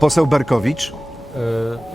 poseł Berkowicz? E,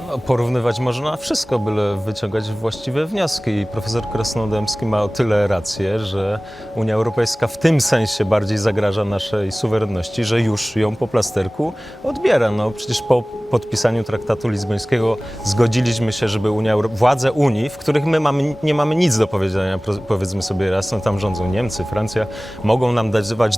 No, porównywać można wszystko, byle wyciągać właściwe wnioski. I profesor Krasnodębski ma o tyle rację, że Unia Europejska w tym sensie bardziej zagraża naszej suwerenności, że już ją po plasterku odbiera. No, przecież po podpisaniu traktatu lizbońskiego zgodziliśmy się, żeby Unia, Euro- władze Unii, w których my mamy, nie mamy nic do powiedzenia, powiedzmy sobie jasno, tam rządzą Niemcy, Francja, mogą nam dawać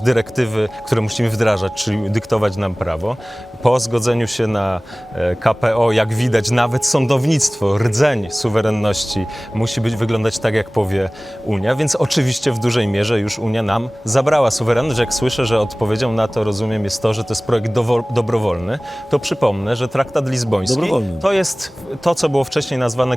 dyrektywy, które musimy wdrażać, czyli dyktować nam prawo. Po zgodzeniu się na e, KPO, jak widać, nawet sądownictwo, rdzeń suwerenności musi być wyglądać tak, jak powie Unia, więc oczywiście w dużej mierze już Unia nam zabrała suwerenność. Jak słyszę, że odpowiedzią na to, rozumiem, jest to, że to jest projekt dobrowolny, to przypomnę, że traktat lizboński to jest to, co było wcześniej nazwane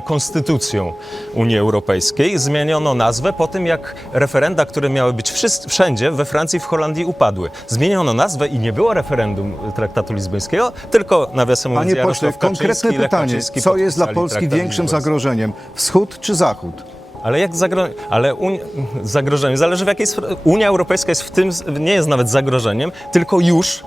konstytucją Unii Europejskiej. Zmieniono nazwę po tym, jak referenda, które miały być wszędzie, we Francji, w Holandii upadły. Zmieniono nazwę i nie było referendum traktatu lizbońskiego, tylko nawiasem mówiąc Panie pośle, Konkretne Kaczyński i Lech pytanie. Kaczyński Co jest dla podpisali Polski traktat większym lizboński. zagrożeniem? Wschód czy Zachód? Ale jak zagro... Ale Uni... zagrożeniem zależy w jakiej sfer- Unia Europejska jest w tym, nie jest nawet zagrożeniem, tylko już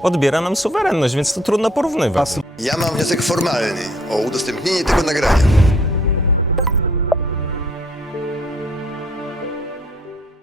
odbiera nam suwerenność, więc to trudno porównywać. Ja mam wniosek formalny o udostępnienie tego nagrania.